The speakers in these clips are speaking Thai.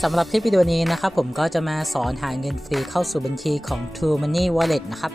สำหรับคลิปวิดีโอนี้นะครับผมก็จะมาสอนหาเงินฟรีเข้าสู่บัญชีของ True Money Wallet นะครับ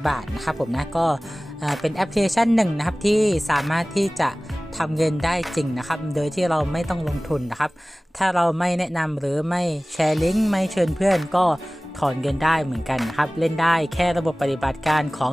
150 บาทนะครับผมนะก็เป็นแอปพลิเคชันหนึ่งนะครับที่สามารถที่จะทำเงินได้จริงนะครับ โดยที่เราไม่ต้องลงทุนนะครับ ถ้าเราไม่แนะนำหรือไม่แชร์ลิงก์ไม่เชิญเพื่อนก็ถอนเงินได้เหมือนกันนะครับ เล่นได้แค่ระบบปฏิบัติการของ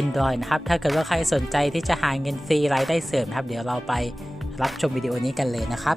Android นะครับ ถ้าเกิดว่าใครสนใจที่จะหาเงินฟรีรายได้เสริมครับ เดี๋ยวเราไปรับชมวิดีโอนี้กันเลยนะครับ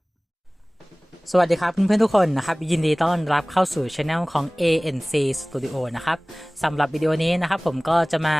สวัสดีครับเพื่อนๆทุกคนนะครับยินดีต้อนรับเข้าสู่ช anel ของ ANC Studio นะครับสำหรับวิดีโอนี้นะครับผมก็จะมา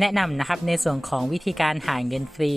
แนะนำนะครับในส่วนของวิธีการหาเงินฟรี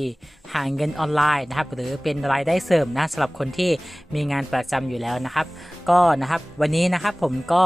หาเงินออนไลน์นะครับหรือเป็นรายได้เสริมนะสำหรับคนที่มีงานประจำอยู่แล้วนะครับ ก็นะครับวันนี้นะครับผมก็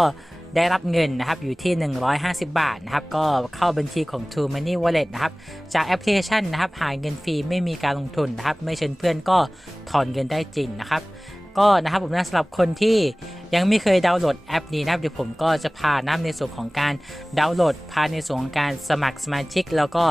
ได้รับเงินนะครับอยู่ที่ 150 บาทนะครับก็เข้าบัญชีของ True Money Wallet นะครับจากแอปพลิเคชันนะครับหาเงินฟรีไม่มีการลงทุนนะครับไม่เชิญเพื่อนก็ถอนเงินได้จริงนะครับ ก็นะครับผมนะสำหรับคนที่ยังไม่เคยดาวน์โหลดแอปนี้นะครับเดี๋ยวผมก็จะพานะในส่วนของการดาวน์โหลด พาในส่วนของการสมัครสมาชิก แล้วก็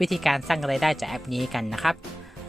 วิธีการสร้างรายได้จากแอปนี้กันนะครับ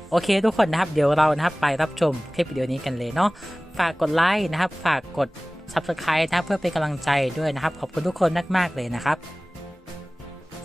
โอเคทุกคนนะครับเดี๋ยวเรานะครับไปรับชมคลิปวิดีโอนี้กันเลยเนาะฝากกดไลค์นะครับ ฝากกด Subscribe นะเพื่อเป็นกำลังใจด้วยนะครับ ขอบคุณทุกคนมากๆเลยนะครับ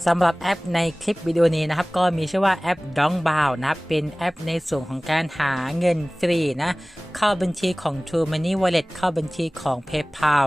สำหรับแอปในคลิปวิดีโอนี้นะครับ ก็มีชื่อว่าแอป d o n g b o w นะครับ เป็นแอปในส่วนของการหาเงินฟรีนะ เข้าบัญชีของ True Money Wallet เข้าบัญชีของ PayPal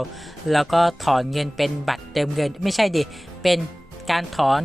แล้วก็ถอนเงินเป็นบัตรเติมเงิน ไม่ใช่ดิ เป็นการถอน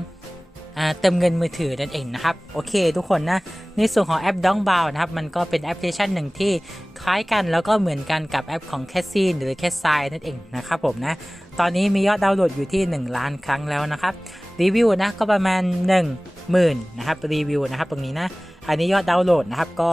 เติมเงินมือถือนั่นเองนะครับ โอเคทุกคนนะ ในส่วนของแอป d o n g b o w นะครับ มันก็เป็นแอปพลิเคชันหนึ่งที่คล้ายกันแล้วก็เหมือนกันกับแอปของ c a s i n หรือ c a s i นั่นเองนะครับผมนะ ตอนนี้มียอดดาวน์โหลดอยู่ที่ 1 ล้านครั้งแล้วนะครับ รีวิวนะก็ประมาณ 1 0,000นะครับรีวิวนะครับตรงนี้นะ อันนี้ยอดดาวน์โหลดนะครับก็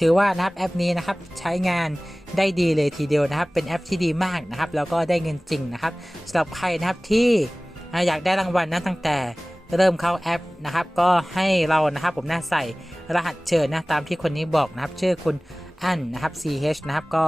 ถือว่านะครับแอปนี้นะครับใช้งานได้ดีเลยทีเดียวนะครับ เป็นแอปที่ดีมากนะครับแล้วก็ได้เงินจริงนะครับสำหรับใครนะครับที่อ่าอยากได้รางวัลนะตั้งแต่ เริ่มเข้าแอปนะครับ ก็ให้เรานะครับผมน่าใส่รหัสเชิญนะตามที่คนนี้บอกนะครับ ชื่อคุณอั้นนะครับ ch นะครับก็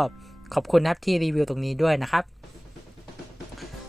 ขอบคุณนะครับที่รีวิวตรงนี้ด้วยนะครับ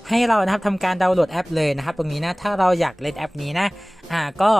ให้เรานะครับทำการดาวน์โหลดแอปเลยนะครับ ตรงนี้นะถ้าเราอยากเล่นแอปนี้นะอ่าก็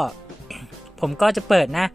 ผมก็จะเปิดนะ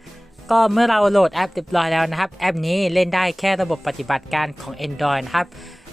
ก็เมื่อเราโหลดแอปเรียบร้อยแล้วนะครับ แอปนี้เล่นได้แค่ระบบปฏิบัติการของ Android นะครับ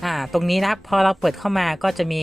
อ่าตรงนี้นะครับพอเราเปิดเข้ามาก็จะมี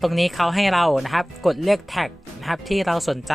ตรงนี้เขาให้เรานะครับ กดเลือกแท็กนะครับที่เราสนใจ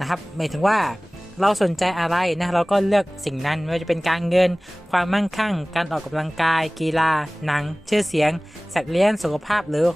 นะครับหมายถึงว่าเราสนใจอะไรนะเราก็เลือกสิ่งนั้นไม่ว่าจะเป็นการเงิน ความมั่งคั่ง การออกกำลังกาย กีฬา หนัง ชื่อเสียง สัตว์เลี้ยงสุขภาพหรือ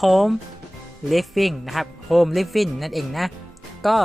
home living นะครับ home living นั่นเองนะ ก็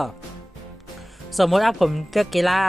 สมมติว่าผมเลือกกีฬา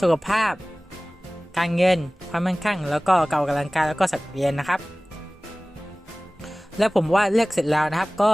สุขภาพ การเงิน ความมั่งคั่งแล้วก็เก่ากำลังกายแล้วก็สัตว์เลี้ยงนะครับ แล้วผมว่าเลือกเสร็จแล้วนะครับก็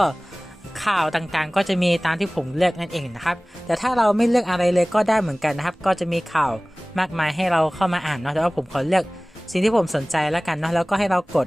ข่าวต่างๆ ก็จะมีตามที่ผมเลือกนั่นเองนะครับ แต่ถ้าเราไม่เลือกอะไรเลยก็ได้เหมือนกันนะครับ ก็จะมีข่าวมากมายให้เราเข้ามาอ่านเนาะแต่ว่าผมขอเลือกสิ่งที่ผมสนใจแล้วกันเนาะแล้วก็ให้เรากด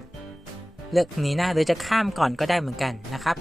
เลือกนี้นะหรือจะข้ามก่อนก็ได้เหมือนกันนะครับ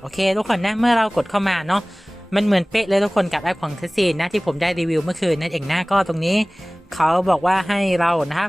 โอเคทุกคนนะเมื่อเรากดเข้ามาเนาะ มันเหมือนเป๊ะเลยทุกคนกับแอปของเทสซีนะที่ผมได้รีวิวเมื่อคืนนั่นเองนะก็ตรงนี้ เขาบอกว่าให้เรานะครับ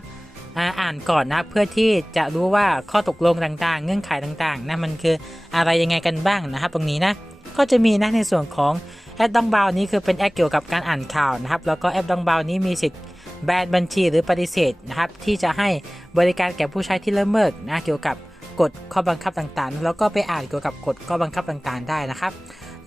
อ่าอ่านก่อนนะเพื่อที่จะรู้ว่าข้อตกลงต่างๆ เงื่อนไขต่างๆนะมันคืออะไรยังไงกันบ้างนะครับ ตรงนี้นะก็จะมีนะในส่วนของแอปดองบาวนี้คือเป็นแอปเกี่ยวกับการอ่านข่าวนะครับ แล้วก็แอปดองบาวนี้มีสิทธิ์แบนบัญชีหรือปฏิเสธนะครับ ที่จะให้บริการแก่ผู้ใช้ที่ละเมิดนะเกี่ยวกับกฎข้อบังคับต่างๆ แล้วก็ไปอ่านเกี่ยวกับกฎข้อบังคับต่างๆ ได้นะครับ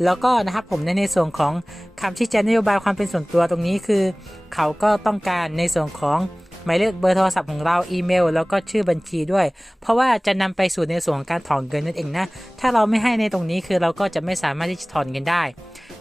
แล้วก็นะครับผมในในส่วนของคำชี้แจงนโยบายความเป็นส่วนตัวตรงนี้คือ เขาก็ต้องการในส่วนของหมายเลขเบอร์โทรศัพท์ของเราอีเมล แล้วก็ชื่อบัญชีด้วย เพราะว่าจะนำไปสู่ในส่วนของการถอนเงินนั่นเองนะ ถ้าเราไม่ให้ในตรงนี้คือเราก็จะไม่สามารถที่จะถอนเงินได้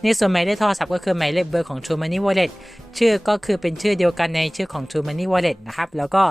ในส่วนหมายเลขโทรศัพท์ก็คือหมายเลขเบอร์ของ True Money Wallet ชื่อก็คือเป็นชื่อเดียวกันในชื่อของ True Money Wallet นะครับ แล้วก็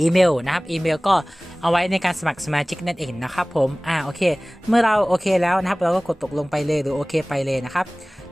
อีเมลนะครับอีเมลก็เอาไว้ในการสมัครสมาชิกนั่นเองนะครับผมอ่าโอเค เมื่อเราโอเคแล้วนะครับ เราก็กดตกลงไปเลยหรือโอเคไปเลยนะครับ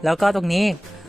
แล้วก็ตรงนี้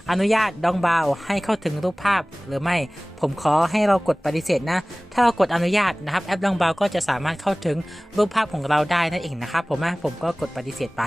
อนุญาตดองบาวให้เข้าถึงรูปภาพหรือไม่ ผมขอให้เรากดปฏิเสธนะ ถ้าเรากดอนุญาตนะครับแอปดองบาวก็จะสามารถเข้าถึงรูปภาพของเราได้นั่นเองนะครับผมนะผมก็กดปฏิเสธไป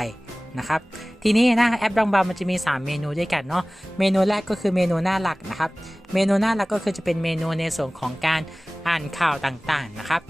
นะครับทีนี้นะแอปดองบาวมันจะมี 3 เมนูด้วยกันเนาะเมนูแรกก็คือเมนูหน้าหลักนะครับเมนูหน้าหลักก็คือจะเป็นเมนูในส่วนของการอ่านข่าวต่างๆนะครับ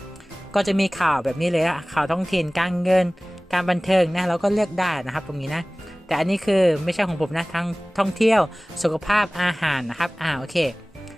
ก็จะมีข่าวแบบนี้เลยอะข่าวท้องถิ่นการเงิน การบันเทิงนะเราก็เลือกได้นะครับตรงนี้นะ แต่อันนี้คือไม่ใช่ของผมนะทั้งท่องเที่ยวสุขภาพอาหารนะครับอ่าโอเค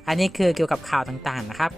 อันนี้คือเกี่ยวกับข่าวต่างๆนะครับ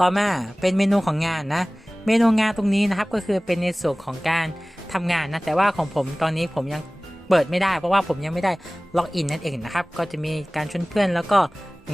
ต่อมาเป็นเมนูของงานนะ เมนูงานตรงนี้นะครับก็คือเป็นในส่วนของการทำงานนะแต่ว่าของผมตอนนี้ผมยังเปิดไม่ได้เพราะว่าผมยังไม่ได้ล็อกอินนั่นเองนะครับก็จะมีการชวนเพื่อนแล้วก็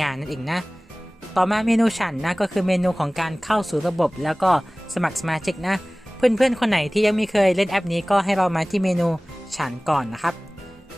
งานนั่นเองนะต่อมาเมนูฉันนะก็คือเมนูของการเข้าสู่ระบบแล้วก็สมัครสมาชิกนะ เพื่อนๆ คนไหนที่ยังไม่เคยเล่นแอปนี้ก็ให้เรามาที่เมนูฉันก่อนนะครับ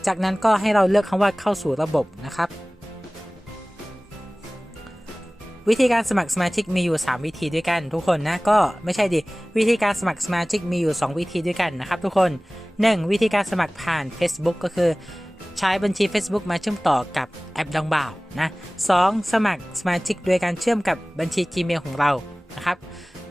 จากนั้นก็ให้เราเลือกคำว่าเข้าสู่ระบบนะครับ วิธีการสมัครสมาชิกมีอยู่ 3 วิธีด้วยกันทุกคนนะก็ไม่ใช่ดิวิธีการสมัครสมาชิกมีอยู่ 2 วิธีด้วยกันนะครับ ทุกคน 1. วิธีการสมัครผ่าน Facebook ก็คือใช้บัญชี Facebook มาเชื่อมต่อกับแอปดองบ่าวนะ 2. สมัครสมาชิกโดยการเชื่อมกับบัญชี Gmail ของเรานะครับ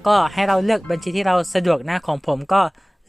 ก็ให้เราเลือกบัญชีที่เราสะดวกนะของผมก็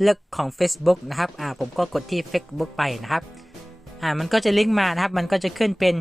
เลือกของ Facebook นะครับอ่าผมก็กดที่ Facebook ไปนะครับอ่ามันก็จะลิงก์มานะครับมันก็จะขึ้นเป็น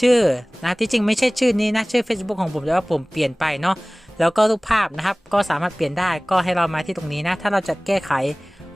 ชื่อนะที่จริงไม่ใช่ชื่อนี้นะชื่อ Facebook ของผมแต่ว่าผมเปลี่ยนไปเนาะแล้วก็รูปภาพนะครับ ก็สามารถเปลี่ยนได้ก็ให้เรามาที่ตรงนี้นะ ถ้าเราจะแก้ไข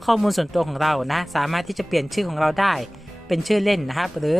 ข้อมูลส่วนตัวของเรานะ สามารถที่จะเปลี่ยนชื่อของเราได้ เป็นชื่อเล่นนะครับ หรือ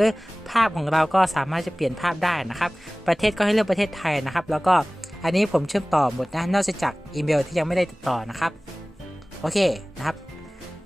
ภาพของเราก็สามารถจะเปลี่ยนภาพได้นะครับ ประเทศก็ให้เลือกประเทศไทยนะครับ แล้วก็ อันนี้ผมเชื่อมต่อหมดนะนอกจากอีเมลที่ยังไม่ได้ติดต่อนะครับ โอเคนะครับ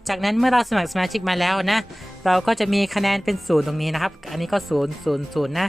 จากนั้นเมื่อเราสมัครสมาชิกมาแล้วนะ เราก็จะมีคะแนนเป็นศูนย์ตรงนี้นะครับ อันนี้ก็ศูนย์ศูนย์ศูนย์นะ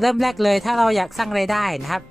เริ่มแรกเลยถ้าเราอยากสร้างรายได้นะครับ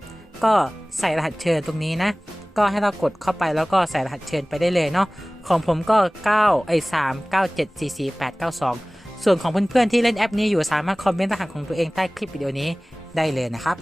ก็ใส่รหัสเชิญตรงนี้นะ ก็ให้เรากดเข้าไปแล้วก็ใส่รหัสเชิญไปได้เลยเนาะ ของผมก็9ไอ้3 9 7 4 4 8 9 2ส่วนของเพื่อนๆที่เล่นแอปนี้อยู่สามารถคอมเมนต์รหัสของตัวเองใต้คลิปวิดีโอนี้ได้เลยนะครับ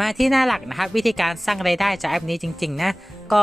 มาที่หน้าหลักนะครับ วิธีการสร้างรายได้จากแอปนี้จริง ๆ นะ ก็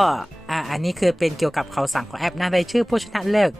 อ่าอันนี้คือเป็นเกี่ยวกับข่าวสั่งของแอปนะรายชื่อผู้ชนะเลิก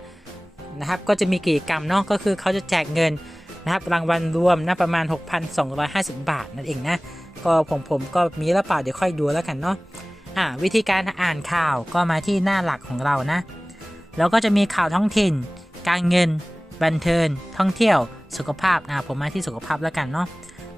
นะครับ ก็จะมีกิจกรรมเนาะก็คือเขาจะแจกเงินนะครับรางวัลรวมนะประมาณ 6,250 บาทนั่นเองนะ ก็ผมผมก็มีหรือเปล่าเดี๋ยวค่อยดูแล้วกันเนาะอ่าวิธีการอ่านข่าวก็มาที่หน้าหลักของเรานะ แล้วก็จะมีข่าวท้องถิ่น การเงิน บันเทิงท่องเที่ยวสุขภาพนะผมมาที่สุขภาพแล้วกันเนาะ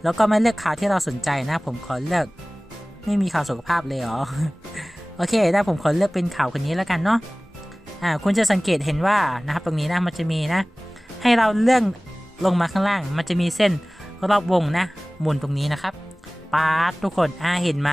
แล้วก็ไมาเลือกข่าวที่เราสนใจนะ ผมขอเลือกไม่มีข่าวสุขภาพเลยเหรอ โอเค ได้ผมขอเลือกเป็นข่าวคนนี้แล้วกันเนาะ อ่า คุณจะสังเกตเห็นว่านะครับตรงนี้นะ มันจะมีนะ ให้เราเลื่อนลงมาข้างล่าง มันจะมีเส้นรอบวงนะหมุนตรงนี้นะครับปาดทุกคน อ่า เห็นไหม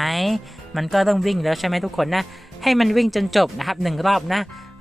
มันก็ต้องวิ่งแล้วใช่ไหมทุกคนนะ ให้มันวิ่งจนจบนะครับหนึ่งรอบนะ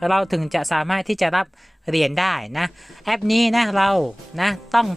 เราถึงจะสามารถที่จะรับเหรียญได้นะ แอปนี้นะเรา นะ ต้อง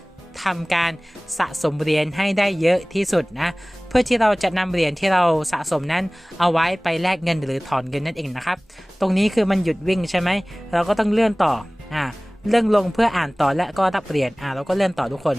ทำการสะสมเหรียญให้ได้เยอะที่สุดนะ เพื่อที่เราจะนำเหรียญที่เราสะสมนั้นเอาไว้ไปแลกเงินหรือถอนเงินนั่นเองนะครับ ตรงนี้คือมันหยุดวิ่งใช่ไหม เราก็ต้องเลื่อนต่ออ่าเลื่อนลงเพื่ออ่านต่อและก็รับเหรียญอ่าเราก็เลื่อนต่อทุกคน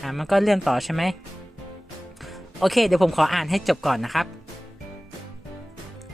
อ่ามันก็เลื่อนต่อใช่ไหมโอเค เดี๋ยวผมขออ่านให้จบก่อนนะครับ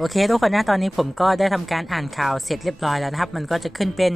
โอเคทุกคนนะตอนนี้ผมก็ได้ทำการอ่านข่าวเสร็จเรียบร้อยแล้วนะครับ มันก็จะขึ้นเป็น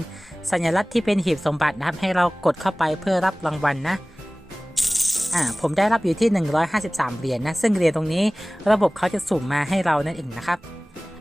สัญลักษณ์ที่เป็นหีบสมบัตินะครับ ให้เรากดเข้าไปเพื่อรับรางวัลนะอ่าผมได้รับอยู่ที่ 153 เหรียญนะ ซึ่งเหรียญตรงนี้ระบบเขาจะสุ่มมาให้เรานั่นเองนะครับ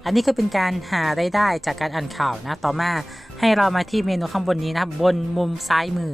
อันนี้ก็เป็นการหารายได้จากการอ่านข่าวนะ ต่อมาให้เรามาที่เมนูข้างบนนี้นะครับบนมุมซ้ายมือ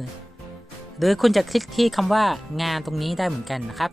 หรือคุณจะคลิกที่คำว่างานตรงนี้ได้เหมือนกันนะครับ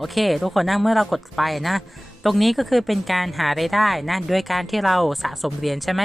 โอเค ทุกคนนะเมื่อเรากดไปนะ ตรงนี้ก็คือเป็นการหารายได้นะโดยการที่เราสะสมเหรียญใช่ไหม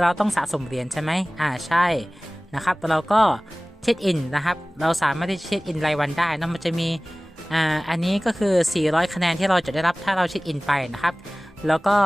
เราต้องสะสมเหรียญใช่ไหมอ่าใช่นะครับ เราก็เช็คอินนะครับ เราสามารถที่จะเช็คอินรายวันได้นะมันจะมีอ่าอันนี้ก็คือ 400 คะแนนที่เราจะได้รับถ้าเราเช็คอินไปนะครับ แล้วก็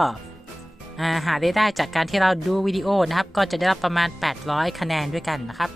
อ่าหารายได้จากการที่เราดูวิดีโอนะครับ ก็จะได้รับประมาณ 800 คะแนนด้วยกันนะครับ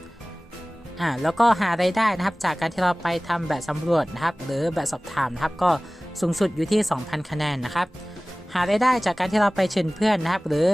อ่าแล้วก็หารายได้นะครับ จากการที่เราไปทำแบบสำรวจนะครับ หรือแบบสอบถามนะครับ ก็สูงสุดอยู่ที่ 2,000 คะแนนนะครับ หารายได้จากการที่เราไปเชิญเพื่อนนะครับ หรือ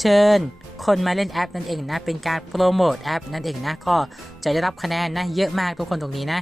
เชิญคนมาเล่นแอปนั่นเองนะเป็นการโปรโมทแอปนั่นเองนะก็จะได้รับคะแนนนะเยอะมากทุกคนตรงนี้นะ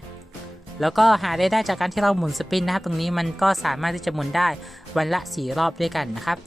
แล้วก็หารายได้จากการที่เราหมุนสปินนะครับ ตรงนี้มันก็สามารถที่จะหมุนได้วันละ 4 รอบด้วยกันนะครับ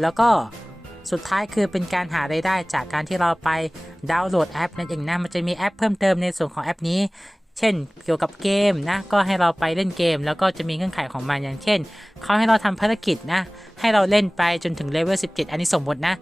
แล้วก็ สุดท้ายคือเป็นการหารายได้จากการที่เราไปดาวน์โหลดแอปนั่นเองนะมันจะมีแอปเพิ่มเติมในส่วนของแอปนี้เช่น เกี่ยวกับเกมนะก็ให้เราไปเล่นเกม แล้วก็จะมีเงื่อนไขของมันอย่างเช่นเขาให้เราทำภารกิจนะ ให้เราเล่นไปจนถึงเลเวล17 อันนี้สมมตินะ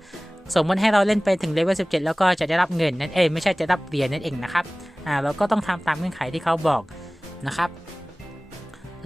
สมมติให้เราเล่นไปถึงเลเวล17 แล้วก็จะได้รับเงินนั่นเองไม่ใช่จะรับเหรียญนั่นเองนะครับอ่าเราก็ต้องทำตามเงื่อนไขที่เขาบอกนะครับ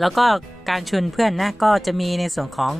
แล้วก็การชวนเพื่อนนะก็จะมีในส่วนของ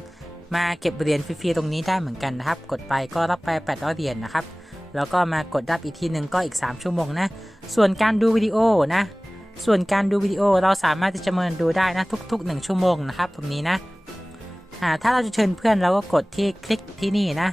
มาเก็บเหรียญฟรีๆตรงนี้ได้เหมือนกันนะครับ กดไปก็รับไป800เหรียญนะครับ แล้วก็มากดรับอีกทีหนึ่งก็อีก 3 ชั่วโมงนะ ส่วนการดูวิดีโอนะ ส่วนการดูวิดีโอเราสามารถที่จะมาดูได้นะทุก ๆ 1 ชั่วโมงนะครับตรงนี้นะอ่าถ้าเราจะเชิญเพื่อนเราก็กดที่คลิกที่นี่นะ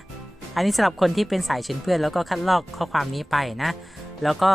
อันนี้สำหรับคนที่เป็นสายเชิญเพื่อนแล้วก็คัดลอกข้อความนี้ไปนะ แล้วก็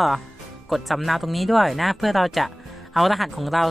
กดสำเนาตรงนี้ด้วยนะ เพื่อเราจะเอารหัสของเรา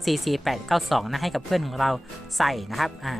3974482 นะให้กับเพื่อนของเราใส่นะครับอ่า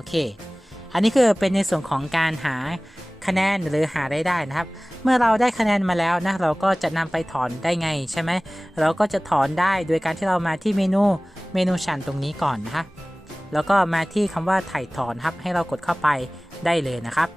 โอเค อันนี้คือเป็นในส่วนของการหาคะแนนหรือหาได้ได้นะครับ เมื่อเราได้คะแนนมาแล้วนะเราก็จะนำไปถอนได้ไงใช่ไหมเราก็จะถอนได้โดยการที่เรามาที่เมนูเมนูชันตรงนี้ก่อนนะคะแล้วก็มาที่คำว่าถ่ายถอนครับให้เรากดเข้าไปได้เลยนะครับ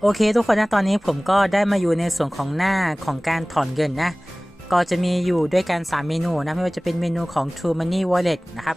โอเค ทุกคนนะตอนนี้ผมก็ได้มาอยู่ในส่วนของหน้าของการถอนเงินนะก็จะมีอยู่ด้วยกัน 3 เมนูนะไม่ว่าจะเป็นเมนูของ True Money Wallet นะครับ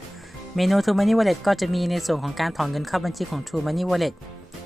เมนู True Money Wallet ก็จะมีในส่วนของการถอนเงินเข้าบัญชีของ True Money Wallet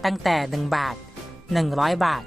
ตั้งแต่ 1 บาท 100 บาท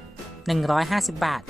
150 บาท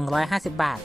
250 บาท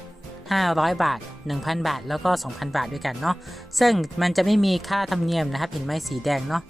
500 บาท 1,000 บาท แล้วก็ 2,000 บาทด้วยกันเนาะ ซึ่งมันจะไม่มีค่าธรรมเนียมนะครับ เห็นไหมสีแดงเนาะ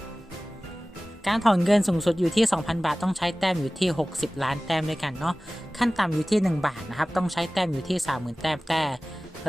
การถอนเงินสูงสุดอยู่ที่ 2,000 บาท ต้องใช้แต้มอยู่ที่ 60 ล้านแต้มด้วยกันเนาะ ขั้นต่ำอยู่ที่ 1 บาทนะครับ ต้องใช้แต้มอยู่ที่ 30,000 แต้ม แต่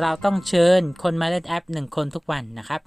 เราต้องเชิญคนมาเล่นแอป 1 คนทุกวันนะครับ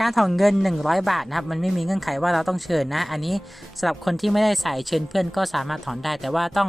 การถอนเงิน 100 บาทนะครับมันไม่มีเงื่อนไขว่าเราต้องเชิญนะ อันนี้สำหรับคนที่ไม่ได้ใส่เชิญเพื่อนก็สามารถถอนได้ แต่ว่าต้อง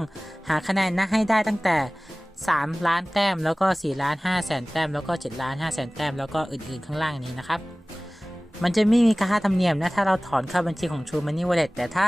หาคะแนนนะให้ได้ตั้งแต่ 3 ล้านแต้ม แล้วก็ 4 ล้าน5แสนแต้ม แล้วก็ 7 ล้าน5แสนแต้ม แล้วก็อื่นๆข้างล่างนี้นะครับมันจะไม่มีค่าธรรมเนียมนะ ถ้าเราถอนเข้าบัญชีของ True Money Wallet แต่ถ้า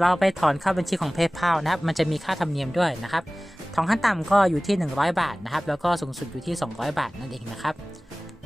เราไปถอนเข้าบัญชีของ PayPal นะครับ มันจะมีค่าธรรมเนียมด้วยนะครับถอนขั้นต่ำก็อยู่ที่ 100 บาทนะครับ แล้วก็สูงสุดอยู่ที่ 200 บาทนั่นเองนะครับ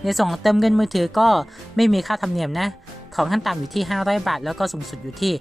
ในส่วนของเติมเงินมือถือก็ไม่มีค่าธรรมเนียมนะ ของขั้นต่ำอยู่ที่ 500 บาท แล้วก็สูงสุดอยู่ที่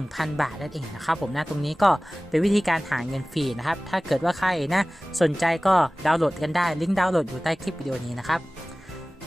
1,000 บาทนั่นเองนะครับผมนะตรงนี้ก็เป็นวิธีการหาเงินฟรีนะครับ ถ้าเกิดว่าใครนะสนใจก็ดาวน์โหลดกันได้ ลิงก์ดาวน์โหลดอยู่ใต้คลิปวิดีโอนี้นะครับ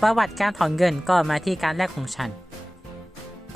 ประวัติการถอนเงินก็มาที่การแลกของฉัน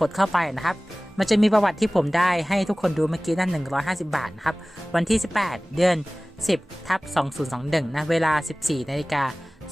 กดเข้าไปนะครับมันจะมีประวัติที่ผมได้ให้ทุกคนดูเมื่อกี้นั่น 150 บาทนะครับ วันที่ 18 เดือน 10 ทับ 2021 นะ เวลา 14 นาฬิกา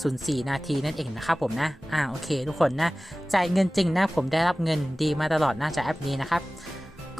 04 นาทีนั่นเองนะครับผมนะอ่าโอเค ทุกคนนะจ่ายเงินจริงนะผมได้รับเงินดีมาตลอดน่าจะแอปนี้นะครับ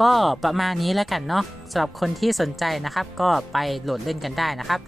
ก็ประมาณนี้แล้วกันเนาะสำหรับคนที่สนใจนะครับ ก็ไปโหลดเล่นกันได้นะครับ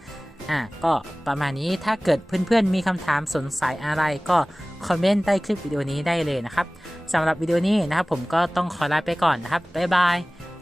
อ่าก็ประมาณนี้ถ้าเกิดเพื่อนๆมีคำถามสงสัยอะไรก็คอมเมนต์ใต้คลิปวิดีโอนี้ได้เลยนะครับสำหรับวิดีโอนี้นะครับผมก็ต้องขอลาไปก่อนนะครับบ๊ายบาย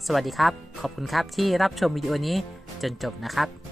สวัสดีครับ ขอบคุณครับที่รับชมวิดีโอนี้จนจบนะครับ